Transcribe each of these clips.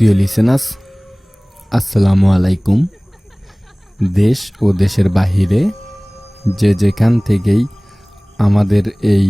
প্রিয় লিসেনাস আসসালামু আলাইকুম। দেশ ও দেশের বাহিরে যে যেখান থেকেই আমাদের এই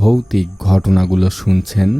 ভৌতিক ঘটনাগুলো শুনছেন,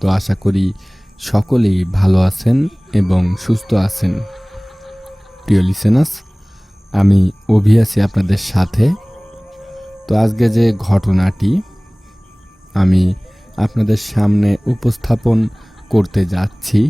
তো আশা করি সকলেই ভালো আছেন এবং সুস্থ আছেন। প্রিয় লিসেনাস আমি অভি আছি আপনাদের সাথে। তো আজকে যে ঘটনাটি, আমি আপনাদের সামনে উপস্থাপন করতে যাচ্ছি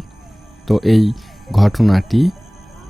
তো এই ঘটনাটি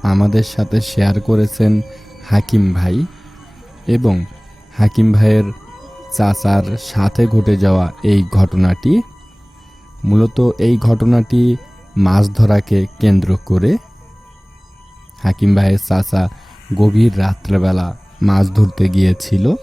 আমাদের সাথে শেয়ার করেছেন হাকিম ভাই এবং হাকিম ভাইয়ের চাচার সাথে ঘটে যাওয়া এই ঘটনাটি। মূলত এই ঘটনাটি মাছ ধরাকে কেন্দ্র করে হাকিম ভাইয়ের চাচা গভীর রাত্রেবেলা মাছ ধরতে গিয়েছিল।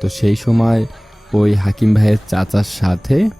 তো সেই সময় ওই হাকিম ভাইয়ের চাচার সাথে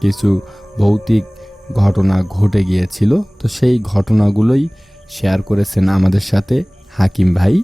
কিছু ভৌতিক ঘটনা ঘটে গিয়েছিল। তো সেই ঘটনাগুলোই শেয়ার করেছেন আমাদের সাথে হাকিম ভাই।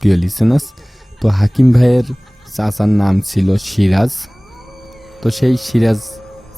প্রিয় লিসেনাস তো হাকিম ভাইয়ের চাচার নাম ছিল সিরাজ। তো সেই সিরাজ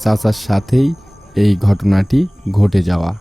চাচার সাথেই এই ঘটনাটি ঘটে যাওয়া।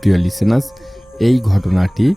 প্রিয় লিসেনাস এই ঘটনাটি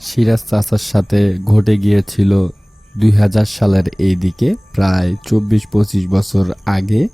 সিরাজ চাচার সাথে ঘটে গিয়েছিল দুই হাজার সালের এই দিকে, প্রায় চব্বিশ পঁচিশ বছর আগে।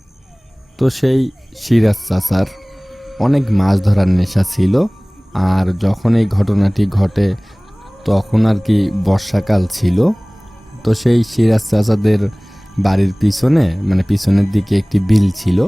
তো সেই সিরাজ চাচার অনেক মাছ ধরার নেশা ছিল আর যখন এই ঘটনাটি ঘটে, তখন আর কি বর্ষাকাল ছিল। তো সেই সিরাজ চাচাদের বাড়ির পিছনে মানে পিছনের দিকে একটি বিল ছিল।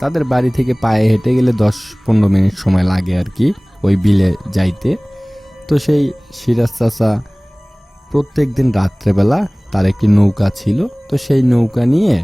তাদের বাড়ি থেকে পায়ে হেঁটে গেলে দশ পনেরো মিনিট সময় লাগে আর কি ওই বিলে যাইতে। তো সেই সিরাজ চাচা প্রত্যেক দিন রাত্রেবেলা তার একটি নৌকা ছিল। তো সেই নৌকা নিয়ে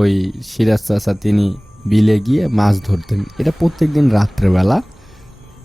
ওই সিরাজ চাচা তিনি বিলে গিয়ে মাছ ধরতেন। এটা প্রত্যেক দিন রাত্রেবেলা।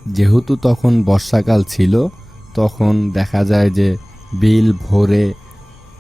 যেহেতু তখন বর্ষাকাল ছিল, তখন দেখা যায় যে বিল ভরে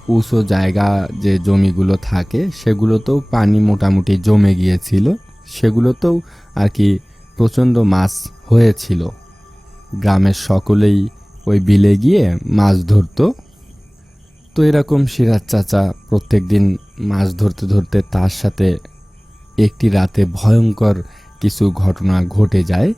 উঁচু জায়গা যে জমিগুলো থাকে, সেগুলোতেও পানি মোটামুটি জমে গিয়েছিল। সেগুলোতেও আর কি প্রচণ্ড মাছ হয়েছিল। গ্রামের সকলেই ওই বিলে গিয়ে মাছ ধরতো। তো এরকম সিরাজ চাচা প্রত্যেক দিন মাছ ধরতে ধরতে তার সাথে একটি রাতে ভয়ঙ্কর কিছু ঘটনা ঘটে যায়।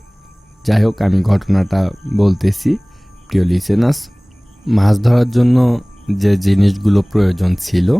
যাই হোক, আমি ঘটনাটা বলতেছি। প্রিয় লিসেনাস মাছ ধরার জন্য যে জিনিসগুলো প্রয়োজন ছিল,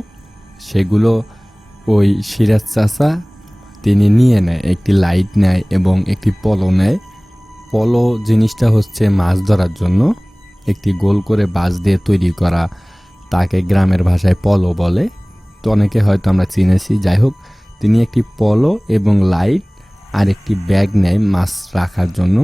সেগুলো ওই সিরাজ চাচা তিনি নিয়ে নেয়, একটি লাইট নেয় এবং একটি পলো নেয়। পলো জিনিসটা হচ্ছে মাছ ধরার জন্য একটি গোল করে বাঁশ দিয়ে তৈরি করা, তাকে গ্রামের ভাষায় পলো বলে। তো অনেকে হয়তো আমরা চিনেছি। যাই হোক তিনি একটি পলো এবং লাইট আর একটি ব্যাগ নেয় মাছ রাখার জন্য।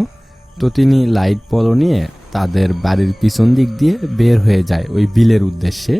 তো তিনি লাইট পলো নিয়ে তাদের বাড়ির পিছন দিক দিয়ে বের হয়ে যায় ওই বিলের উদ্দেশ্যে।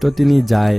তো তিনি যায়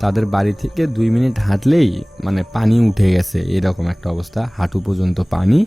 তাদের বাড়ি থেকে দুই মিনিট হাঁটলেই মানে পানি উঠে গেছে, এরকম একটা অবস্থা, হাঁটু পর্যন্ত পানি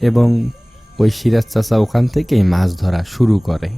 এবং ওই সিরাজ চাচা ওখান থেকেই মাছ ধরা শুরু করে।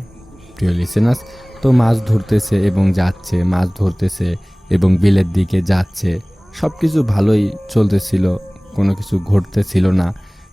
প্রিয় লিসেনাস তো মাছ ধরতেছে এবং যাচ্ছে, মাছ ধরতেছে এবং বিলের দিকে যাচ্ছে। সব কিছু ভালোই চলতেছিল, কোনো কিছু ঘটতেছিল না।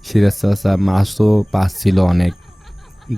সিরাজ চাচা মাছও পাচ্ছিল অনেক।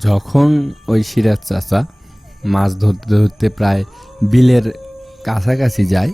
যখন ওই সিরাজ চাচা মাছ ধরতে ধরতে প্রায় বিলের কাছাকাছি যায়,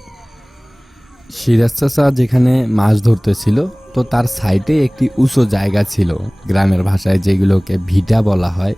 সিরাজ চাচা যেখানে মাছ ধরতেছিল, তো তার সাইডে একটি উঁচু জায়গা ছিল, গ্রামের ভাষায় যেগুলোকে ভিটা বলা হয়।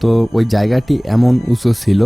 তো ওই জায়গাটি এমন উঁচু ছিল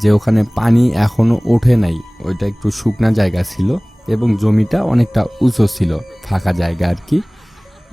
যে ওখানে পানি এখনও ওঠে নাই, ওইটা একটু শুকনা জায়গা ছিল। এবং জমিটা অনেকটা উঁচু ছিল, ফাঁকা জায়গা আর কি।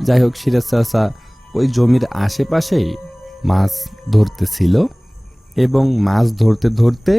যাই হোক সিরাজ চাচা ওই জমির আশেপাশেই মাছ ধরতেছিল এবং মাছ ধরতে ধরতে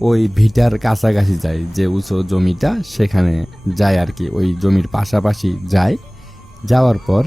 ওই ভিটার কাছাকাছি যায়, যে উঁচু জমিটা, সেখানে যায় আর কি, ওই জমির পাশাপাশি যায়। যাওয়ার পর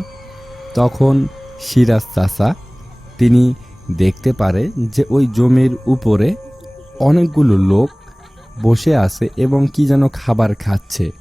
তখন সিরাজ চাচা তিনি দেখতে পারে যে ওই জমির উপরে অনেকগুলো লোক বসে আছে এবং কি যেন খাবার খাচ্ছে।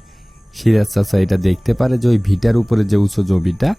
সিরাজ চাচা এটা দেখতে পারে যে ওই ভিটার উপরে যে উঁচু জমিটা,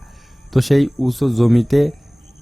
তো সেই উঁচু জমিতে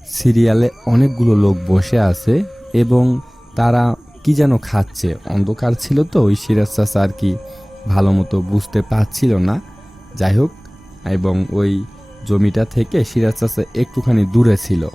সিরিয়ালে অনেকগুলো লোক বসে আছে এবং তারা কি যেন খাচ্ছে। অন্ধকার ছিল তো, ওই সিরাজ চাচা আর কি ভালো মতো বুঝতে পারছিল না। যাই হোক, এবং ওই জমিটা থেকে সিরাজ চাচা একটুখানি দূরে ছিল।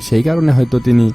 সেই কারণে হয়তো তিনি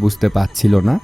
বুঝতে পারছিল না।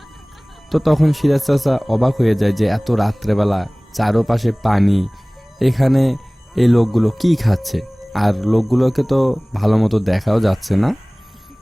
তো তখন সিরাজ চাচা অবাক হয়ে যায় যে এত রাত্রেবেলা চারোপাশে পানি, এখানে এই লোকগুলো কি খাচ্ছে? আর লোকগুলোকে তো ভালো মতো দেখাও যাচ্ছে না।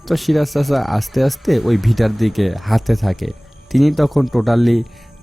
তো সিরাজ চাচা আস্তে আস্তে ওই ভিটার দিকে হাঁটতে থাকে। তিনি তখন টোটালি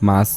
মাছ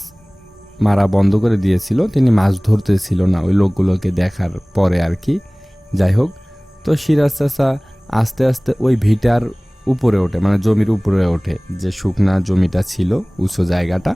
মারা বন্ধ করে দিয়েছিল, তিনি মাছ ধরতেছিল না ওই লোকগুলোকে দেখার পরে আর কি। যাই হোক, তো সিরাজ চাচা আস্তে আস্তে ওই ভিটার উপরে ওঠে মানে জমির উপরে ওঠে। যে শুকনা জমিটা ছিল, উঁচু জায়গাটা,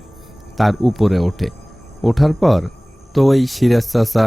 তার উপরে ওঠে। ওঠার পর তো ওই সিরাজ চাচা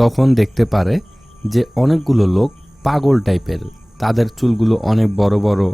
তখন দেখতে পারে যে অনেকগুলো লোক পাগল টাইপের। তাদের চুলগুলো অনেক বড় বড়,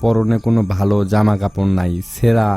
পরনে কোনো ভালো জামা কাপড় নাই, সেরা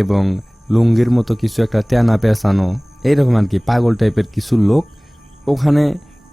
এবং লুঙ্গির মতো কিছু একটা তেনা পেঁচানো এইরকম আর কি পাগল টাইপের কিছু লোক ওখানে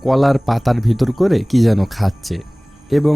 কলার পাতার ভিতর করে কি যেন খাচ্ছে। এবং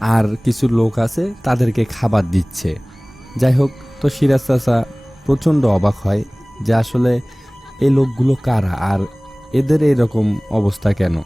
আর কিছু লোক আছে, তাদেরকে খাবার দিচ্ছে। যাই হোক তো সিরাজ চাচা প্রচণ্ড অবাক হয় যে আসলে এই লোকগুলো কারা আর এদের এরকম অবস্থা কেন?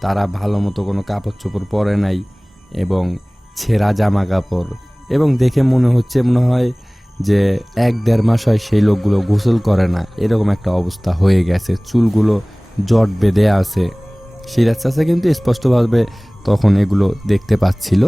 তারা ভালো মতো কোনো কাপড় চোপড় পরে নাই এবং ছেঁড়া জামা কাপড় এবং দেখে মনে হচ্ছে মনে হয় যে এক দেড় মাস হয় সেই লোকগুলো গোসল করে না। এরকম একটা অবস্থা হয়ে গেছে। চুলগুলো জট বেঁধে আছে। সিরাজ চাচা কিন্তু স্পষ্টভাবে তখন এগুলো দেখতে পাচ্ছিল।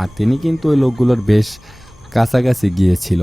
আর তিনি কিন্তু ওই লোকগুলোর বেশ কাছাকাছি গিয়েছিল।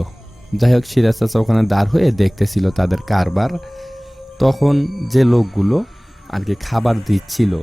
যাই হোক সিরাজ চাচা ওখানে দাঁড় হয়ে দেখতেছিল তাদের কারবার। তখন যে লোকগুলো আর কি খাবার দিচ্ছিল,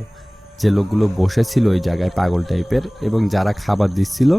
যে লোকগুলো বসেছিল ওই জায়গায় পাগল টাইপের এবং যারা খাবার দিচ্ছিল,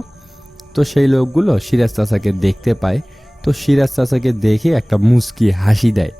তো সেই লোকগুলো সিরাজ চাচাকে দেখতে পায়। তো সিরাজ চাচাকে দেখে একটা মুচকি হাসি দেয়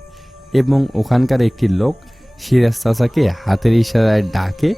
এবং ওখানকার একটি লোক সিরাজ চাচাকে হাতের ইশারায় ডাকে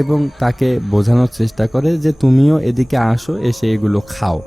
এবং তাকে বোঝানোর চেষ্টা করে যে তুমিও এদিকে আসো, এসে এগুলো খাও।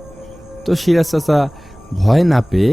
তো সিরাজ চাচা ভয় না পেয়ে,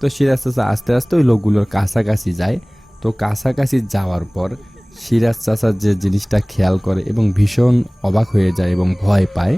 তো সিরাজ চাচা আস্তে আস্তে ওই লোকগুলোর কাছাকাছি যায়। তো কাছাকাছি যাওয়ার পর সিরাজ চাচা যে জিনিসটা খেয়াল করে এবং ভীষণ অবাক হয়ে যায় এবং ভয় পায়,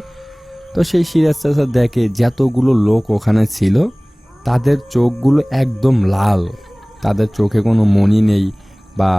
তো সেই সিরাজ চাচা দেখে যতগুলো লোক ওখানে ছিল, তাদের চোখগুলো একদম লাল। তাদের চোখে কোনো মনি নেই বা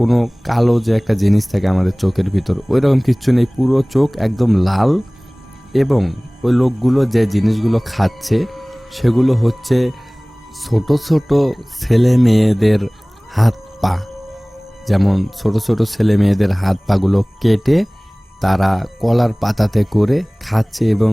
কোনো কালো যে একটা জিনিস থাকে আমাদের চোখের ভিতর ওই রকম কিচ্ছু নেই। পুরো চোখ একদম লাল এবং ওই লোকগুলো যে জিনিসগুলো খাচ্ছে, সেগুলো হচ্ছে ছোট ছোট ছেলে মেয়েদের হাত পা। যেমন ছোট ছোট ছেলে মেয়েদের হাত পাগুলো কেটে তারা কলার পাতাতে করে খাচ্ছে এবং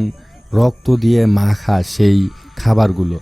রক্ত দিয়ে মাখা সেই খাবারগুলো।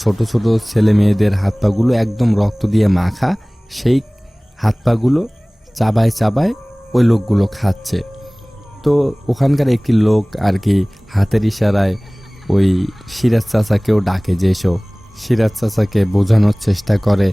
ছোট ছোট ছেলে মেয়েদের হাত পাগুলো একদম রক্ত দিয়ে মাখা সেই হাত পাগুলো চাবায় চাবায় ওই লোকগুলো খাচ্ছে। তো ওখানকার একটি লোক আর কি হাতের ইশারায় ওই সিরাজ চাচাকেও ডাকে যে, এসো। সিরাজ চাচাকে বোঝানোর চেষ্টা করে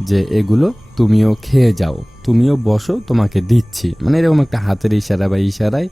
যে, এগুলো তুমিও খেয়ে যাও, তুমিও বসো, তোমাকে দিচ্ছি। মানে এরকম একটা হাতের ইশারা বা ইশারায়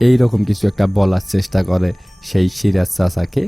এই রকম কিছু একটা বলার চেষ্টা করে সেই সিরাজ চাচাকে।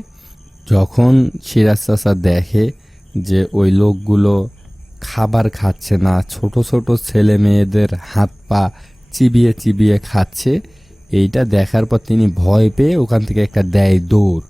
যখন সিরাজ চাচা দেখে যে ওই লোকগুলো খাবার খাচ্ছে না। ছোট ছোট ছেলে মেয়েদের হাত পা চিবিয়ে চিবিয়ে খাচ্ছে। এইটা দেখার পর তিনি ভয় পেয়ে ওখান থেকে একটা দেয় দৌড়।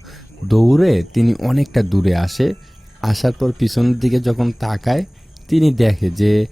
দৌড়ে তিনি অনেকটা দূরে আসে। আসার পর পিছনের দিকে যখন তাকায়, তিনি দেখে যে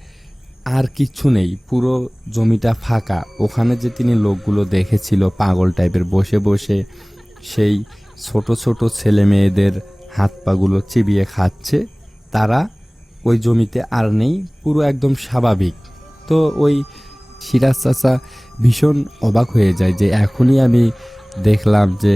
আর কিচ্ছু নেই, পুরো জমিটা ফাঁকা। ওখানে যে তিনি লোকগুলো দেখেছিল পাগল টাইপের বসে বসে, সেই ছোট ছোট ছেলে মেয়েদের হাত পাগুলো চিবিয়ে খাচ্ছে। তারা ওই জমিতে আর নেই, পুরো একদম স্বাভাবিক। তো ওই সিরাজ চাচা ভীষণ অবাক হয়ে যায় যে এখনই আমি দেখলাম যে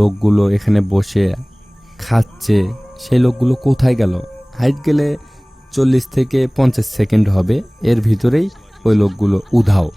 লোকগুলো এখানে বসে খাচ্ছে, সেই লোকগুলো কোথায় গেল? হাইট গেলে চল্লিশ থেকে পঞ্চাশ সেকেন্ড হবে, এর ভিতরেই ওই লোকগুলো উধাও।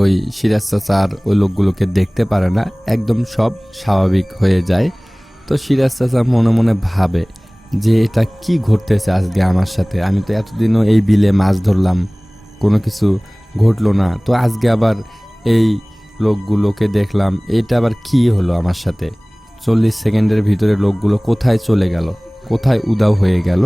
ওই সিরাজ চাচার ওই লোকগুলোকে দেখতে পারে না, একদম সব স্বাভাবিক হয়ে যায়। তো সিরাজ চাচা মনে মনে ভাবে যে এটা কি ঘটতেছে আজকে আমার সাথে? আমি তো এতদিনও এই বিলে মাছ ধরলাম, কোনো কিছু ঘটলো না। তো আজকে আবার এই লোকগুলোকে দেখলাম, এটা আবার কি হলো আমার সাথে? চল্লিশ সেকেন্ডের ভিতরে লোকগুলো কোথায় চলে গেল? কোথায় উদাও হয়ে গেল?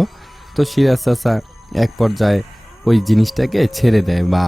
তো সিরাজ চাচা এক পর্যায়ে ওই জিনিসটাকে ছেড়ে দেয় বা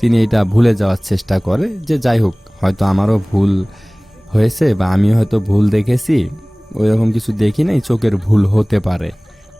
তিনি এটা ভুলে যাওয়ার চেষ্টা করে যে যাই হোক, হয়তো আমারও ভুল হয়েছে বা আমি হয়তো ভুল দেখেছি। ওই রকম কিছু দেখি নাই, চোখের ভুল হতে পারে।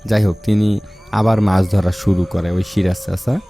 যাই হোক, তিনি আবার মাছ ধরা শুরু করে ওই সিরাজ চাষা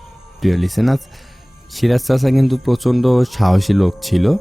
প্রিয় লিসেনাস সিরাজ চাষা কিন্তু প্রচণ্ড সাহসী লোক ছিল।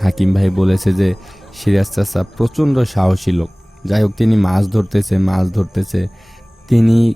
হাকিম ভাই বলেছে যে, সিরাজ চাষা প্রচণ্ড সাহসী লোক। যাই হোক, তিনি মাছ ধরতেছে মাছ ধরতেছে। তিনি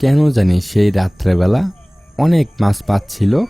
কেন জানি সেই রাত্রেবেলা অনেক মাছ পাচ্ছিল।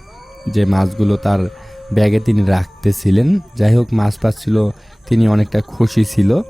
যে মাছগুলো তার ব্যাগে তিনি রাখতেছিলেন। যাই হোক, মাছ পাচ্ছিল, তিনি অনেকটা খুশি ছিল।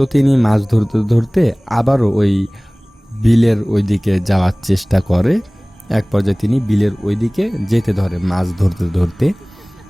তো তিনি মাছ ধরতে ধরতে আবারও ওই বিলের ওইদিকে যাওয়ার চেষ্টা করে। এক পর্যায়ে তিনি বিলের ওইদিকে যেতে ধরে মাছ ধরতে ধরতে।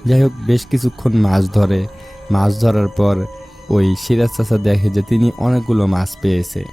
যাই হোক, বেশ কিছুক্ষণ মাছ ধরে। মাছ ধরার পর ওই সিরাজ চাষা দেখে যে তিনি অনেকগুলো মাছ পেয়েছে।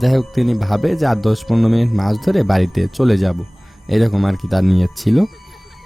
যাই হোক, তিনি ভাবে যে আর দশ পনেরো মিনিট মাছ ধরে বাড়িতে চলে যাব। এরকম আর কি তার নিয়ত ছিল।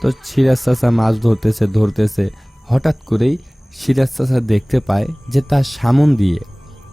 তো সিরাজ চাষা মাছ ধরতেছে ধরতেছে। হঠাৎ করেই সিরাজ চাষা দেখতে পায় যে তার সামন দিয়ে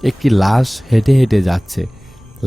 একটি লাশ হেঁটে হেঁটে যাচ্ছে।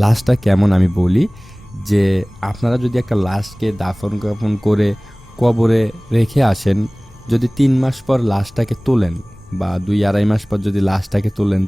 লাশটা কেমন আমি বলি যে, আপনারা যদি একটা লাশকে দাফন কাফন করে কবরে রেখে আসেন, যদি তিন মাস পর লাশটাকে তোলেন বা দুই আড়াই মাস পর যদি লাশটাকে তোলেন,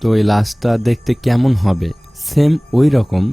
তো ওই লাশটা দেখতে কেমন হবে? সেম ওই রকম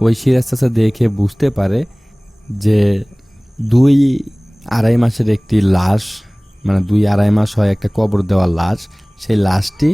ওই সিরাজ চাচা দেখে বুঝতে পারে যে, দুই আড়াই মাসের একটি লাশ মানে দুই আড়াই মাস হয় একটা কবর দেওয়া লাশ, সেই লাশটি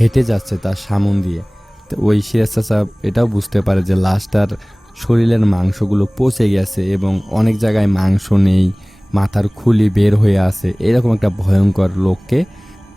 হেঁটে যাচ্ছে তার সামন দিয়ে। তো ওই সিরাজ চাচা এটাও বুঝতে পারে যে লাশটার শরীরের মাংসগুলো পচে গেছে এবং অনেক জায়গায় মাংস নেই, মাথার খুলি বের হয়ে আছে। এরকম একটা ভয়ঙ্কর লোককে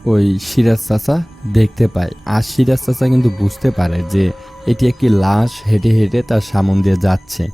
ওই সিরাজ চাচা দেখতে পায়। আর সিরাজ চাচা কিন্তু বুঝতে পারে যে এটি একটি লাশ হেঁটে হেঁটে তার সামন দিয়ে যাচ্ছে।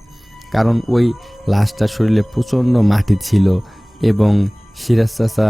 কারণ ওই লাশটার শরীরে প্রচণ্ড মাটি ছিল এবং সিরাজ চাচা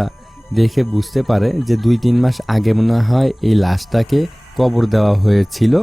দেখে বুঝতে পারে যে দুই তিন মাস আগে মনে হয় এই লাশটাকে কবর দেওয়া হয়েছিল।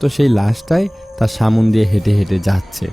তো সেই লাশটাই তার সামন দিয়ে হেঁটে হেঁটে যাচ্ছে।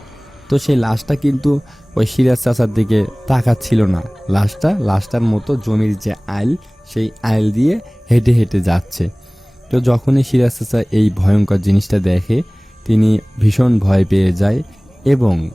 তো সেই লাশটা কিন্তু ওই সিরাজ চাচার দিকে তাকাচ্ছিল না। লাশটা, লাশটার মতো জমির যে আইল, সেই আইল দিয়ে হেঁটে হেঁটে যাচ্ছে। তো যখনই সিরাজ চাচা এই ভয়ঙ্কর জিনিসটা দেখে, তিনি ভীষণ ভয় পেয়ে যায় এবং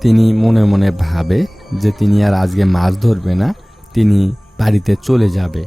তিনি মনে মনে ভাবে যে তিনি আর আজকে মাছ ধরবে না। তিনি বাড়িতে চলে যাবে।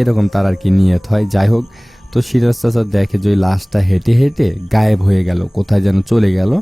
এরকম তার আর কি নিয়ত হয়। যাই হোক, তো সিরাজ চাচা দেখে যে লাশটা হেঁটে হেঁটে গায়েব হয়ে গেল, কোথায় যেন চলে গেল,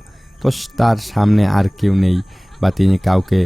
তো তার সামনে আর কেউ নেই বা তিনি কাউকে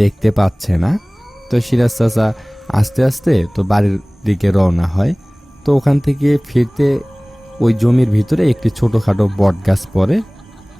দেখতে পাচ্ছে না। তো সিরাজ চাচা আস্তে আস্তে তো বাড়ির দিকে রওনা হয়। তো ওখান থেকে ফিরতে ওই জমির ভিতরে একটি ছোটোখাটো বট গাছ পড়ে।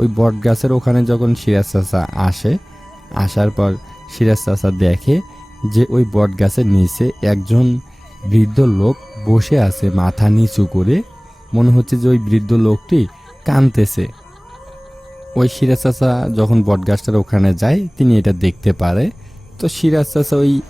ওই বট গাছের ওখানে যখন সিরাজ চাচা আসে, আসার পর সিরাজ চাচা দেখে যে ওই বট গাছের নিচে একজন বৃদ্ধ লোক বসে আছে, মাথা নিচু করে। মনে হচ্ছে যে ওই বৃদ্ধ লোকটি কাঁদতেছে। ওই সিরাজ চাচা যখন বটগাছটার ওখানে যায়, তিনি এটা দেখতে পারে। তো সিরাজ চাচা ওই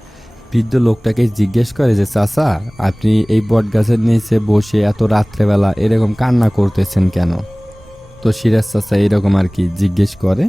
বৃদ্ধ লোকটাকে জিজ্ঞেস করে যে, চাচা, আপনি এই বটগাছের নিচে বসে এত রাত্রেবেলা এরকম কান্না করতেছেন কেন? তো সিরাজ চাচা এরকম আর কি জিজ্ঞেস করে।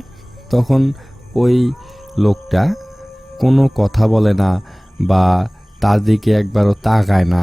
তখন ওই লোকটা কোনো কথা বলে না বা তার দিকে একবারও তাকায় না,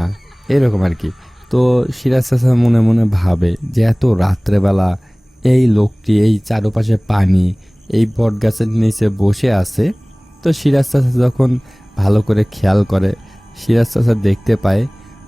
এরকম আর কি। তো সিরাজ চাচা মনে মনে ভাবে যে এত রাত্রেবেলা এই লোকটি, এই চারপাশে পানি, এই বট গাছের নিচে বসে আছে। তো সিরাজ চাচা যখন ভালো করে খেয়াল করে, সিরাজ চাচা দেখতে পায়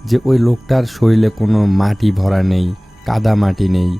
যে ওই লোকটার শরীরে কোনো মাটি ভরা নেই, কাদা মাটি নেই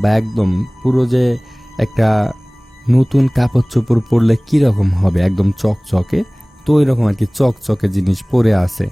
বা একদম পুরো যে একটা নতুন কাপড় চোপড় পরলে কীরকম হবে? একদম চকচকে? তো ওই রকম আর কি চকচকে জিনিস পরে আসে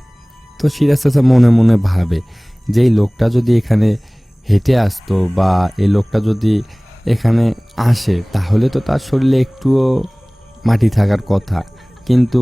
তো সিরাজ চাচা মনে মনে ভাবে যে এই লোকটা যদি এখানে হেঁটে আসতো বা এই লোকটা যদি এখানে আসে, তাহলে তো তার শরীরে একটুও মাটি থাকার কথা। কিন্তু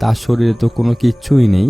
তার শরীরে তো কোনো কিচ্ছুই নেই।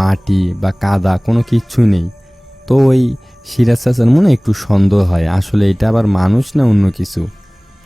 মাটি বা কাদা কোনো কিচ্ছুই নেই। তো ওই সিরাজ চাচার মনে একটু সন্দেহ হয়, আসলে এটা আবার মানুষ না অন্য কিছু?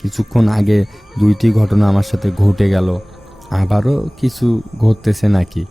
কিছুক্ষণ আগে দুইটি ঘটনা আমার সাথে ঘটে গেল। আবারও কিছু ঘটতেছে নাকি?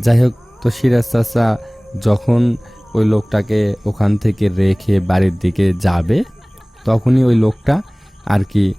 যাই হোক, তো সিরাজ চাচা, যখন ওই লোকটাকে ওখান থেকে রেখে বাড়ির দিকে যাবে, তখনই ওই লোকটা আর কি,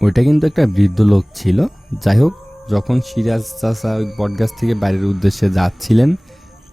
ওইটা কিন্তু একটা বৃদ্ধ লোক ছিল। যাই হোক, যখন সিরাজ চাচা ওই বটগাছ থেকে বাড়ির উদ্দেশ্যে যাচ্ছিলেন,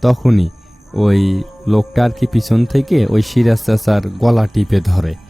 তখনই ওই লোকটা আর কি পিছন থেকে ওই সিরাজ চাচার গলা টিপে ধরে।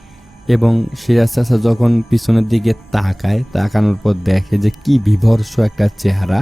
এবং সিরাজ চাচা যখন পিছনের দিকে তাকায়, তাকানোর পর দেখে যে কি বিভর্ষ একটা চেহারা।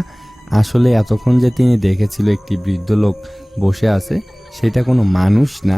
আসলে এতক্ষণ যে তিনি দেখেছিল একটি বৃদ্ধ লোক বসে আছে, সেটা কোনো মানুষ না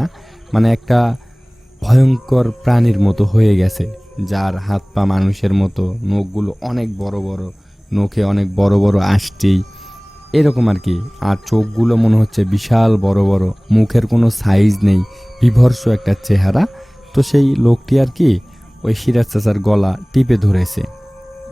মানে একটা ভয়ঙ্কর প্রাণীর মতো হয়ে গেছে, যার হাত পা মানুষের মতো, নখগুলো অনেক বড় বড়, নখে অনেক বড় বড় আষ্টি এরকম আর কি, আর চোখগুলো মনে হচ্ছে বিশাল বড় বড়, মুখের কোনো সাইজ নেই, বিভর্ষ একটা চেহারা। তো সেই লোকটি আর কি ওই সিরাজ চাচার গলা টিপে ধরেছে।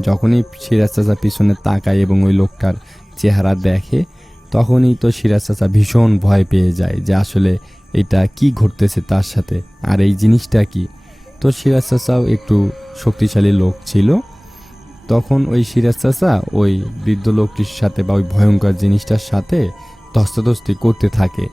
যখনই সিরাজ চাচা পিছনে তাকায় এবং ওই লোকটার চেহারা দেখে, তখনই তো সিরাজ চাচা ভীষণ ভয় পেয়ে যায় যে আসলে এটা কি ঘটতেছে তার সাথে আর এই জিনিসটা কি। তো সিরাজ চাচাও একটু শক্তিশালী লোক ছিল। তখন ওই সিরাজ চাচা ওই বৃদ্ধ লোকটির সাথে বা ওই ভয়ঙ্কর জিনিসটার সাথে ধস্তাধস্তি করতে থাকে।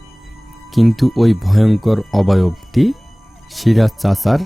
কিন্তু ওই ভয়ঙ্কর অবয়বটি সিরাজ চাচার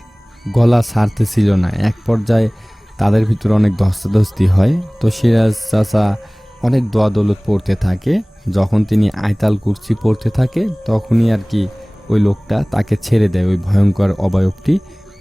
গলা ছাড়তেছিল না। এক পর্যায়ে তাদের ভিতরে অনেক ধস্তাধস্তি হয়। তো সিরাজ চাচা অনেক দোয়া দৌলত পড়তে থাকে। যখন তিনি আয়তাল কুর্সি পড়তে থাকে, তখনই আর কি ওই লোকটা তাকে ছেড়ে দেয়, ওই ভয়ঙ্কর অবয়বটি।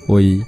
ওই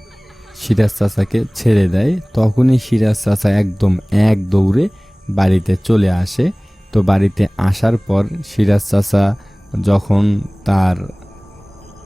সিরাজ চাচাকে ছেড়ে দেয়। তখনই সিরাজ চাচা একদম এক দৌড়ে বাড়িতে চলে আসে। তো বাড়িতে আসার পর সিরাজ চাচা যখন তার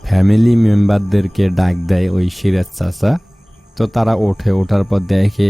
ফ্যামিলি মেম্বারদেরকে ডাক দেয় ওই সিরাজ চাচা। তো তারা ওঠে, ওঠার পর দেখে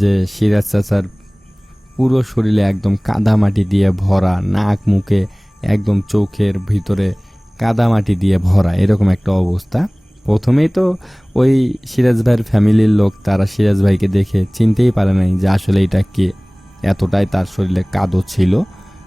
যে সিরাজ চাচার পুরো শরীরে একদম কাদামাটি দিয়ে ভরা, নাক মুখে একদম চোখের ভিতরে কাদামাটি দিয়ে ভরা, এরকম একটা অবস্থা। প্রথমেই তো ওই সিরাজ ভাইয়ের ফ্যামিলির লোক, তারা সিরাজ ভাইকে দেখে চিনতেই পারে নাই যে আসলে এটা কে। এতটাই তার শরীরে কাদো ছিল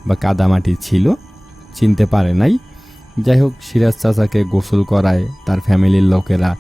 বা কাদামাটি ছিল, চিনতে পারে নাই। যাই হোক সিরাজ চাচাকে গোসল করায় তার ফ্যামিলির লোকেরা।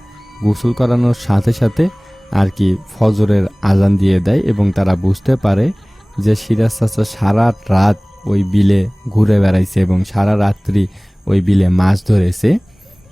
গোসল করানোর সাথে সাথে আর কি ফজরের আজান দিয়ে দেয় এবং তারা বুঝতে পারে যে সিরাজ চাচা সারা রাত ওই বিলে ঘুরে বেড়াইছে এবং সারা রাত্রি ওই বিলে মাছ ধরেছে।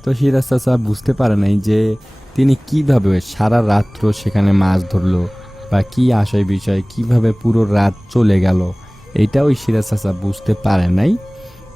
তো সিরাজ চাচা বুঝতে পারে নাই যে তিনি কীভাবে সারা রাত্র সেখানে মাছ ধরলো বা কি আশয় বিষয় কীভাবে পুরো রাত চলে গেল এইটা ওই সিরাজ চাচা বুঝতে পারে নাই।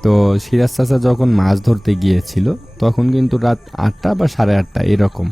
তো সিরাজ চাচা যখন মাছ ধরতে গিয়েছিল, তখন কিন্তু রাত আটটা বা সাড়ে আটটা এরকম।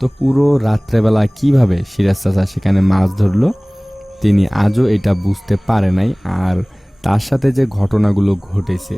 তো পুরো রাত্রেবেলা কীভাবে সিরাজ চাচা সেখানে মাছ ধরলো, তিনি আজও এটা বুঝতে পারে নাই। আর তার সাথে যে ঘটনাগুলো ঘটেছে,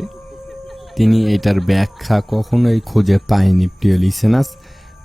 তিনি এটার ব্যাখ্যা কখনোই খুঁজে পায়নি প্রিয় লিসেনাস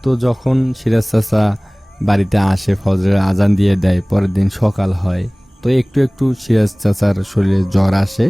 তো যখন সিরাজ চাচা বাড়িতে আসে, ফজরের আজান দিয়ে দেয়, পরের দিন সকাল হয়, তো একটু একটু সিরাজ চাচার শরীরে জ্বর আসে।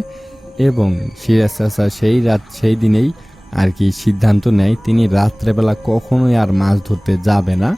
এবং সিরাজ চাচা সেই রাত, সেই দিনেই আর কি সিদ্ধান্ত নেয়, তিনি রাত্রেবেলা কখনোই আর মাছ ধরতে যাবে না।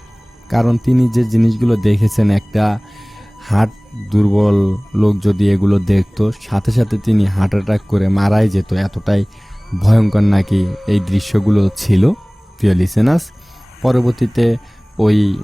কারণ তিনি যে জিনিসগুলো দেখেছেন, একটা হার্ট দুর্বল লোক যদি এগুলো দেখতো, সাথে সাথে তিনি হার্ট অ্যাটাক করে মারাই যেত। এতটাই ভয়ঙ্কর নাকি এই দৃশ্যগুলো ছিল, প্রিয় লিসেনাস পরবর্তীতে ওই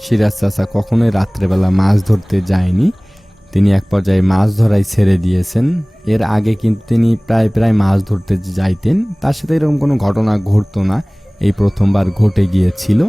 সিরাজ চাচা কখনোই রাত্রেবেলা মাছ ধরতে যায়নি। তিনি এক পর্যায়ে মাছ ধরাই ছেড়ে দিয়েছেন। এর আগে কিন্তু তিনি প্রায় প্রায় মাছ ধরতে যাইতেন। তার সাথে এরকম কোনো ঘটনা ঘটতো না। এই প্রথমবার ঘটে গিয়েছিল।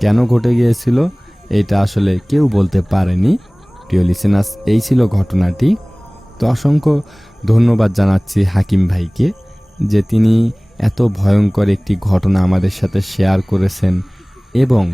কেন ঘটে গিয়েছিল এটা আসলে কেউ বলতে পারেনি। প্রিয় লিসেনাস এই ছিল ঘটনাটি। তো অসংখ্য ধন্যবাদ জানাচ্ছি হাকিম ভাইকে যে তিনি এত ভয়ঙ্কর একটি ঘটনা আমাদের সাথে শেয়ার করেছেন এবং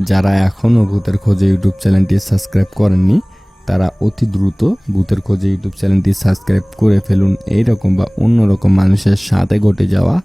যারা এখনও ভূতের খোঁজে ইউটিউব চ্যানেলটি সাবস্ক্রাইব করেননি তারা অতি দ্রুত ভূতের খোঁজে ইউটিউব চ্যানেলটি সাবস্ক্রাইব করে ফেলুন। এইরকম বা অন্যরকম মানুষের সাথে ঘটে যাওয়া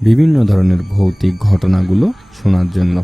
বিভিন্ন ধরনের ভৌতিক ঘটনাগুলো শোনার জন্য।